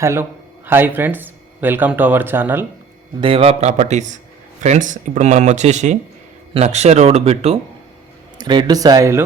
Hello hi friends welcome to our channel Deva properties friends ఇప్పుడు మనం వచ్చేసి నక్ష రోడ్డు బిట్టు రెడ్ సాయిలు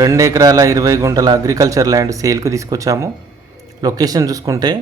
రెండు ఎకరాల ఇరవై గుంటల అగ్రికల్చర్ ల్యాండ్ సేల్కి తీసుకొచ్చాము. లొకేషన్ చూసుకుంటే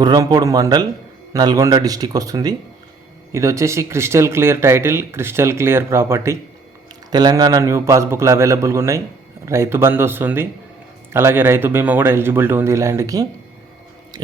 గుర్రంపోడు మండల్ నల్గొండ డిస్టిక్ వస్తుంది. ఇది వచ్చేసి crystal clear title crystal clear property Telangana new పాస్బుక్లు అవైలబుల్గా ఉన్నాయి. రైతు బంద్ వస్తుంది. అలాగే రైతు బీమా కూడా ఎలిజిబిలిటీ ఉంది ల్యాండ్కి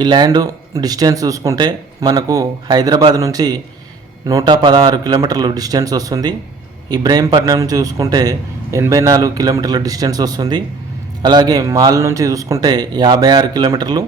ఈ ల్యాండ్ డిస్టెన్స్ చూసుకుంటే మనకు హైదరాబాద్ నుంచి నూట పదహారు కిలోమీటర్లు డిస్టెన్స్ వస్తుంది. ఇబ్రహీంపట్నం నుంచి చూసుకుంటే ఎనభై నాలుగు కిలోమీటర్ల డిస్టెన్స్ వస్తుంది. అలాగే మాల్ నుంచి చూసుకుంటే యాభై ఆరు కిలోమీటర్లు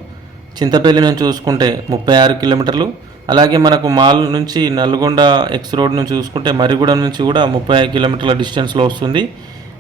చింతపల్లి నుంచి చూసుకుంటే ముప్పై ఆరు కిలోమీటర్లు అలాగే మనకు మాల్ నుంచి నల్గొండ ఎక్స్ రోడ్ నుంచి చూసుకుంటే మరిగూడెం నుంచి కూడా ముప్పై ఐదు కిలోమీటర్ల డిస్టెన్స్లో వస్తుంది.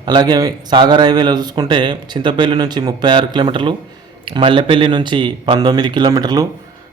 అలాగే సాగర్ హైవేలో చూసుకుంటే చింతపల్లి నుంచి ముప్పై ఆరు కిలోమీటర్లు మల్లెపల్లి నుంచి పంతొమ్మిది కిలోమీటర్లు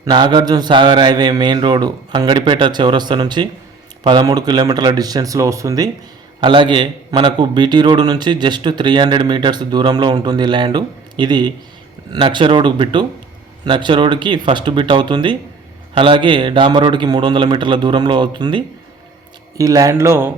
Nagarjuna Sagar highway main road Angadipeta చౌరస్తా నుంచి పదమూడు కిలోమీటర్ల డిస్టెన్స్లో వస్తుంది. అలాగే మనకు బీటీ రోడ్డు నుంచి జస్ట్ త్రీ హండ్రెడ్ మీటర్స్ దూరంలో ఉంటుంది ల్యాండ్. ఇది నక్ష రోడ్డు బిట్టు. నక్ష రోడ్డుకి ఫస్ట్ బిట్ అవుతుంది. అలాగే డామర్ రోడ్డుకి మూడు వందల మీటర్ల దూరంలో అవుతుంది. ఈ ల్యాండ్లో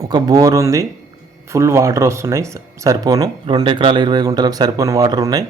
ఒక బోర్ ఉంది. ఫుల్ వాటర్ వస్తున్నాయి. సరిపోను. రెండు ఎకరాల ఇరవై గుంటలకు సరిపోను వాటర్ ఉన్నాయి.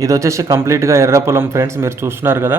ఇది వచ్చేసి కంప్లీట్గా ఎర్ర పొలం ఫ్రెండ్స్ మీరు చూస్తున్నారు కదా.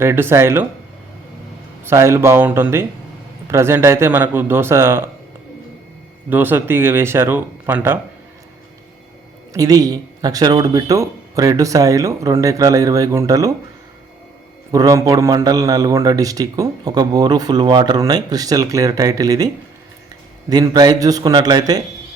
Red soil. సాయిల్ బాగుంటుంది. ప్రజెంట్ అయితే మనకు దోస దోస తీగ వేశారు పంట. ఇది నక్ష రోడ్ బిట్టు రెడ్ సాయిలు రెండు ఎకరాల ఇరవై గుంటలు. గుర్రంపోడు మండల్ నల్గొండ డిస్టిక్ ఒక బోరు ఫుల్ వాటర్ ఉన్నాయి. క్రిస్టల్ క్లియర్ టైటిల్ ఇది. దీని ప్రైస్ చూసుకున్నట్లయితే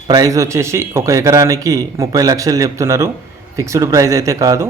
ప్రైస్ వచ్చేసి ఒక ఎకరానికి ముప్పై లక్షలు చెప్తున్నారు. ఫిక్స్డ్ ప్రైస్ అయితే కాదు.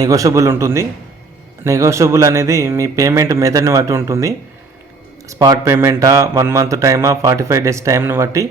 నెగోషియబుల్ ఉంటుంది. నెగోషియబుల్ అనేది మీ పేమెంట్ మెథడ్ని బట్టి ఉంటుంది. స్పాట్ పేమెంటా వన్ మంత్ టైమా ఫార్టీ ఫైవ్ డేస్ టైంని బట్టి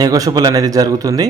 నెగోషియబుల్ అనేది జరుగుతుంది.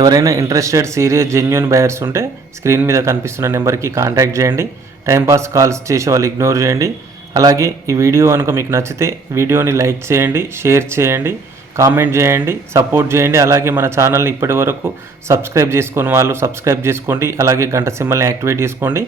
ఎవరైనా ఇంట్రెస్టెడ్ సీరియస్ జెన్యున్ బయర్స్ ఉంటే స్క్రీన్ మీద కనిపిస్తున్న నెంబర్కి కాంటాక్ట్ చేయండి. టైంపాస్ కాల్స్ చేసి వాళ్ళు ఇగ్నోర్ చేయండి. అలాగే ఈ వీడియో కనుక మీకు నచ్చితే వీడియోని లైక్ చేయండి షేర్ చేయండి కామెంట్ చేయండి సపోర్ట్ చేయండి. అలాగే మన ఛానల్ని ఇప్పటి వరకు సబ్స్క్రైబ్ చేసుకుని వాళ్ళు సబ్స్క్రైబ్ చేసుకోండి. అలాగే గంట సింబల్ని యాక్టివేట్ చేసుకోండి.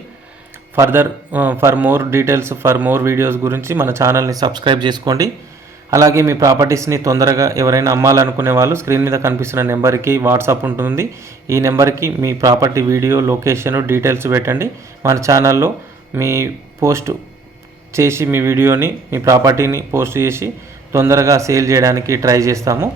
Further for more details for more videos గురించి మన ఛానల్ని సబ్స్క్రైబ్ చేసుకోండి. అలాగే మీ ప్రాపర్టీస్ని తొందరగా ఎవరైనా అమ్మాలనుకునే వాళ్ళు స్క్రీన్ మీద కనిపిస్తున్న నెంబర్కి వాట్సాప్ ఉంటుంది. ఈ నెంబర్కి మీ ప్రాపర్టీ వీడియో లొకేషన్ డీటెయిల్స్ పెట్టండి. మన ఛానల్లో మీ పోస్ట్ చేసి మీ వీడియోని మీ ప్రాపర్టీని పోస్ట్ చేసి తొందరగా సేల్ చేయడానికి ట్రై చేస్తాము.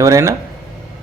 ఎవరైనా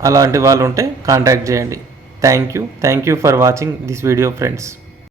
అలాంటి వాళ్ళు ఉంటే కాంటాక్ట్ చేయండి. Thank you. Thank you for watching this video friends.